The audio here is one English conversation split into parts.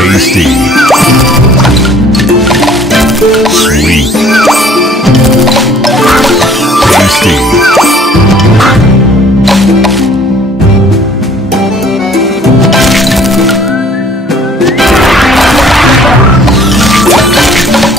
tasty, sweet, tasty.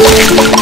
Thank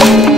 Divine.